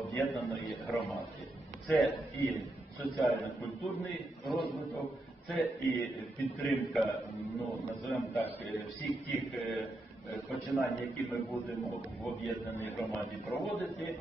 об'єднаної громади. Це і соціально-культурний розвиток, це і підтримка, ну називаємо так, е, всіх тих е, е, починань, які ми будемо в об'єднаній громаді проводити.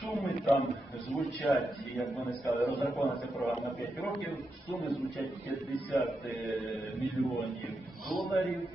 Суми там звучать, як вони сказали, розрахована програма на 5 років, суми звучать 50 е, мільйонів доларів.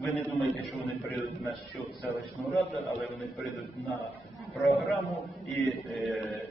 Ви не думаєте, що вони прийдуть на що селищну раду, але вони прийдуть на програму і е,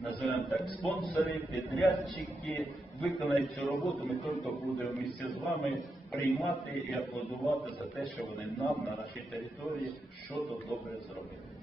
називаємо так спонсори, підрядчики виконають цю роботу. Ми тільки будемо місці з вами приймати і аплодувати за те, що вони нам на нашій території що добре зробили.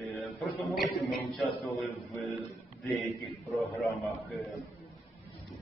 Е, В прошлому році ми участвували в деяких програмах, е,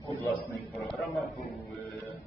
обласних програмах в е,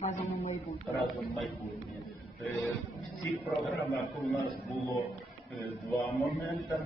Разом у майбутнє. разом майбутнє. Е, В цих програмах у нас було е, два моменти.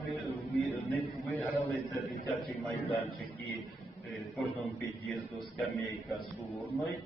В них виграли це дитячий майданчик і е, кожному під'їзду скамейка з урною.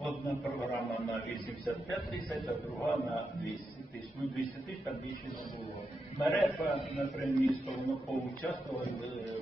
Одна програма на 85 тисяч, а друга на 200 тисяч. Ну, 200 тисяч там більше не було. Мерефа, наприклад, місто, воно поучаствувало,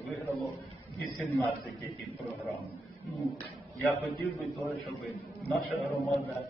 виграло 18 яких програм. Ну, я хотів би того, щоб наша громада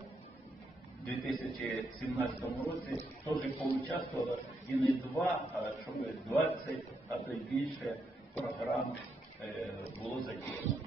в 2017 році теж поучаствувала і не два, а щоб 20, а то й більше програм е, було задіяно.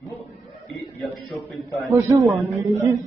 Ну, і якщо питання... Пожелання є?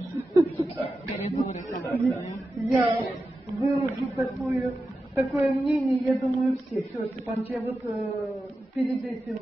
Так, Переговори так, там. так. Я выложу такое, такое мнение, я думаю, все. Все, Степанович, я вот э, перед этим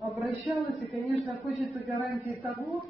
обращалась, и, конечно, хочется гарантии того,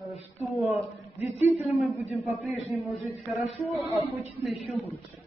э, что действительно мы будем по-прежнему жить хорошо, а хочется еще лучше.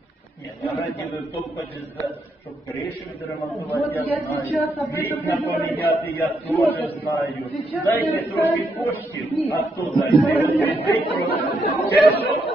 Ні, гарантія ви в тому хочете сказати, щоб криші відремонтувати, Вот я, я знаю. сейчас об этом Вікна и говорю. поміняти, я Вот. теж знаю. Сейчас Дайте я трохи скажу- коштів, Ні. а хто дасть? Через 30 років. Через